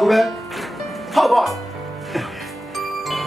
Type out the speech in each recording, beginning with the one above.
ကိုပဲဟုတ်ပါ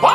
ဘာ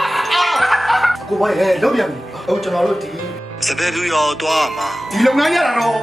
ကိုပဲဟဲ့လုပ်ပြန်ပြီဟုတ်ကျွန်တော်တို့ဒီစပယ်ပြူရောသွားမှာဒီလုပ်ငန်းရတာတော့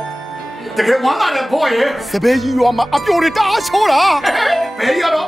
တကယ်ဝမ်းသာတယ်ဘောရဲ့စပယ်ကြီးရွာမှာအပြိုတွေတအားချိုးတာဘယ်ရတော့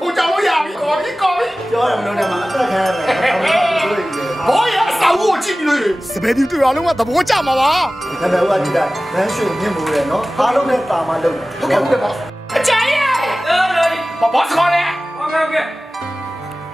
ဟိုကြောင်လို့ရပြီကောပြီကောပြီပြောရမလို့တယ်မှာအသက်ခံရတယ်ဘောရဲ့အစာဦးကိုကြည့်ပြီးလို့စပယ်ကြီးတွေ့ရလုံးကသဘောကျမှာပါနာမည်ကဒီတိုင်းဗန်းရွှေမြင့်မိုးတယ်နော်အားလုံးနဲ့တာမလုံးတယ်ဟုတ်ကဲ့ဟုတ်ကဲ့ဘောအကြိုင်ရဲ့ ဘောဘောစခေါ်လေဟုတ်ကဲ့ဟုတ်ကဲ့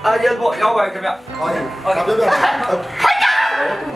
အားရဖို့ရောက်ပါခင်ဗျဟောရင်ဒါပြောပြဟိုက်တာ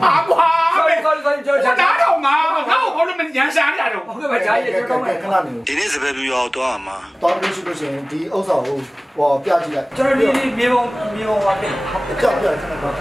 အာကွာ sorry sorry sorry ကြောက်ဟိုချာတာတော့ငါငါ့ကိုဘောလို့မညံရှာနေတာတော့ဟုတ်ကဲ့ပါဂျာကြီးကြောက်တော့မယ်ခဏနေဒီနေ့စပယ်ပြူရောသွားမှာတော့ပြီးရှိလို့ရှိရင်ဒီဥစ္စာကိုဟောပြကြည့်လိုက်ကျွန်တော်ဒီမြေပုံမြေပုံပါတင်ကြောက်ပြခဏတော့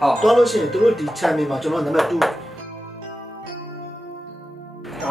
ဟုတ်တော့လို့ရှိရင်တို့ဒီ channel မှာကျွန်တော်နံပါတ်2တာ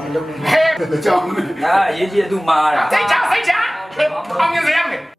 မလုံးနဲ့ဟဲ့ကြောင်ငါရေးကြီးအတူမားတာစိတ်ချစိတ်ချအောင်မြင်စေရမယ်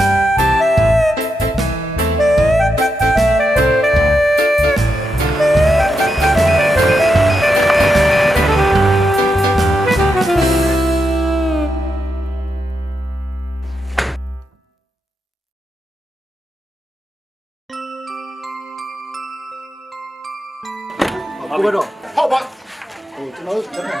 ဟိုကျွန်တော်တို့လက်မှတ်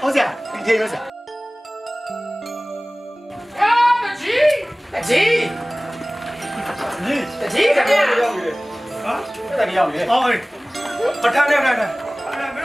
ဟုတ်စရာဒီကျေလို့စရာအာမကြီးအကြီးအကြီးခင်ဗျာရောက်ပြီဟာတက်တယ်ရောက်ပြီဟုတ်ပြီပထမနဲ့နဲ့မင်း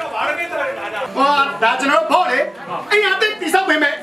တို့ဘာလို့ကိစ္စလဲလာတာဟာဒါကျွန်တော်တို့ဖို့လေအဲ့ရတဲ့တိဆောက်ပေးမယ်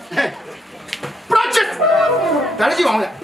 project ဒါလည်းကြည့်အောင်လေ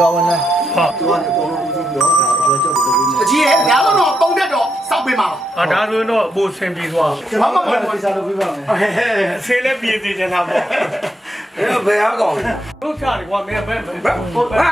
ရွာဝင်လဲဟာသူကနေအကုန်လုံးဦးစီးပြီးတော့ဒါရွာကြောက်ကိုလုပ်နေအကြီးရဲ့ညာလုံးတော့ပုံတက်တော့စောက်ပေးမှာပါအာဒါဆိုရင်တော့ပိုဆင်ပြေသွားကျွန်တော်မှမစားလို့ပြပါမယ်ဆေးလည်းပြေသေးချင်တာပေါ့အဲ့ဘယ်ဟာကောင်တို့ချတယ်ကွာမင်းဘယ်ဘယ်ဟာ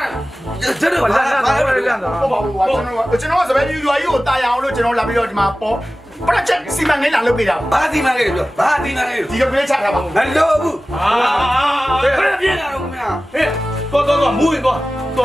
ကျတော့လာလာလာလာလာဟုတ်ပါဘူးကွာကျွန်တော်ကျွန်တော်ကစပယ်ပြူရွာကြီးကိုတာရအောင်လို့ကျွန်တော်လာပြီးတော့ဒီမှာပေါ် project စီမံကိန်းလာလုပ်ပေးတာဘာဒီမလေးပြောဘာဒီမလေးဒီကပြေးချတာပါမလို့ဘူးအာဘယ်ပြင်းလာတော့ခင်ဗျာဟဲ့တော့တော့တော့မူးရင်တော့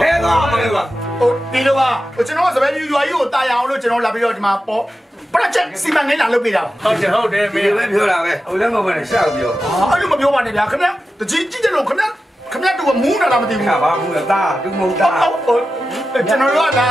ဟဲ့တော့မလေးကဟိုဒီလိုပါကျွန်တော်ကစပယ်ပြူရွာကြီးကိုတာရအောင်လို့ကျွန်တော်လာပြီးတော့ဒီမှာပေါ် project စီမံကိန်းလာလုပ်ပေးတာဟုတ်တယ်ဟုတ်တယ်မဒီင်းပဲပြောတာပဲဟိုလည်းမဟုတ်နဲ့ရှောက်ပြောအဲ့လိုမပြောပါနဲ့ဗျာခင်ဗျာတကြီးကြည့်တယ်လို့ခင်ဗျာခင်ဗျာတူကမူးတာလားမသိဘူးခါဘာဘူးလားတာဒုမဟုတ်တာဟုတ်ဟုတ်ကျွန်တော်တို့ကဒါ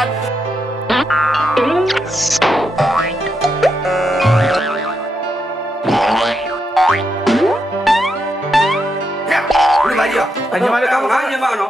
ဒီမှာကြီးအညီမလေးကောင်ငါညီမနော်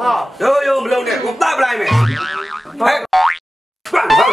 ဟာရိုးရိုးမလုံးနဲ့ကိုတပ်ပလိုက်မယ်ဟဲ့ဘာဘာ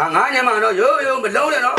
အာငါညီမနော်ရိုးရိုးမလုံးနဲ့နော်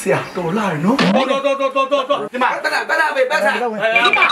ဆရာတော်လာနော်တော့တော့တော့တော့တော့တော့ဒီမှာတနာတနာပဲပတ်စားဒီမှာ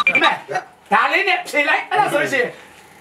ဒီမှာဒါလေးနဲ့ဖြေလိုက်အဲ့ဒါဆိုလို့ရှိရင်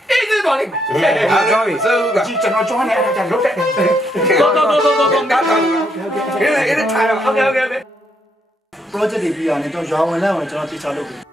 အေးစစ်တော်လေးအာကြောပြီစိုးကကြီးကျွန်တော်ကျွမ်းနေအဲ့ဒါကြလုတ်တယ်တော့တော့တော့တော့တော့ကားတော့ဒီလေအဲ့ဒါထားတော့ဟုတ်ကဲ့ဟုတ်ကဲ့ project တွေပြီးရတယ်ကျွန်တော်ရွာဝင်လဲဝင်ကျွန်တော်တိကျလုပ်ပြီယို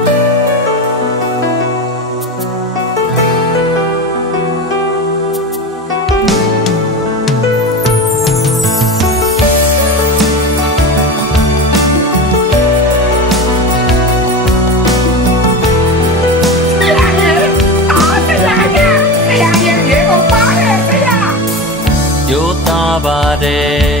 တယ်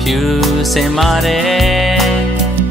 ဖြူစင်ပါတယ်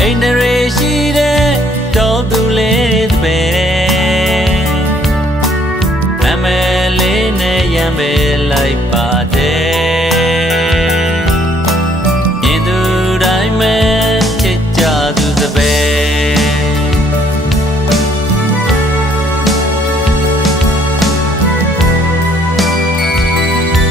အိန္ဒြေရှိတဲ့တော်သူလေးတစ်ပဲမမဲလေးနဲ့ရံပဲလိုက်ပါ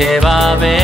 ချေပါပဲ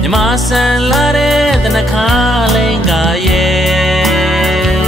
မြမဆန်လာတဲ့တနခါလိန်ကရဲ့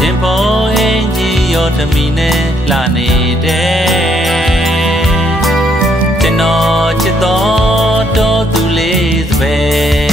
တင်ပေါ်အင်ကြီးရောတမီနဲ့လာနေတဲ့ကျွန်တော်ချစ်တော်တော်သူလေးစပဲ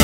မြ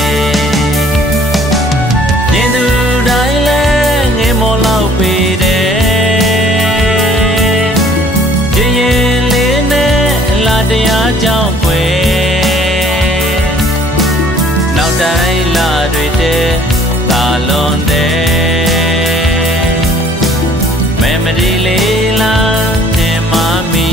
မ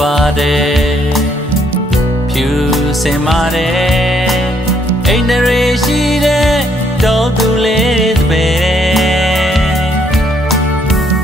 ပါတယ်ဖြူစင်ပါတယ်အိန္ဒြေရှိတဲ့တော်သူလေးတစ်ပဲ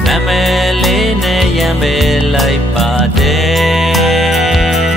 နာမည်လေးနဲ့ရံပဲလိုက်ပါတယ်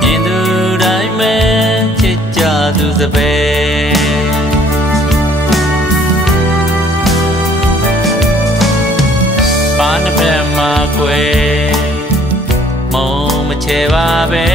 မြင်သူတိုင်းပဲချစ်ကြသူစပယ် ချေပါပဲ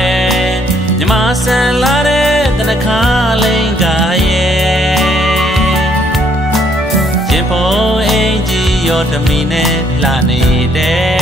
မြမဆန်လာတဲ့တနခါလိန်ကရဲ့ရင်ဖုံးအင်ကြီးရောဓမီနဲ့လာနေတဲ့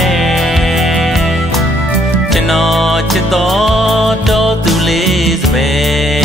ကျွန်တော်ချစ်တော်တော်သူလေးစပယ်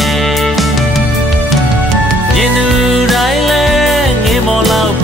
ရင်သူတိုင်းလဲငေးမော်လောက်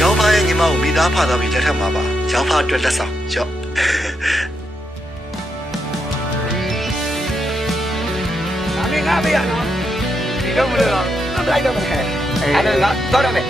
ရောင်းဖားရဲ့ညီမကိုမိသားဖာသားပြီးလက်ထပ်မှာပါရောင်းဖားအတွက်လက်ဆောင်ရော့ဒါမင်းငါပေးရနော်ဒီတော့မလို့တော့လိုက်တော့မယ်အဲ့ဒါတော့တော့မယ်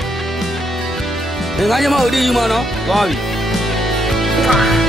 ငါညမဦးတီးယူမှာနော်သွားပြီင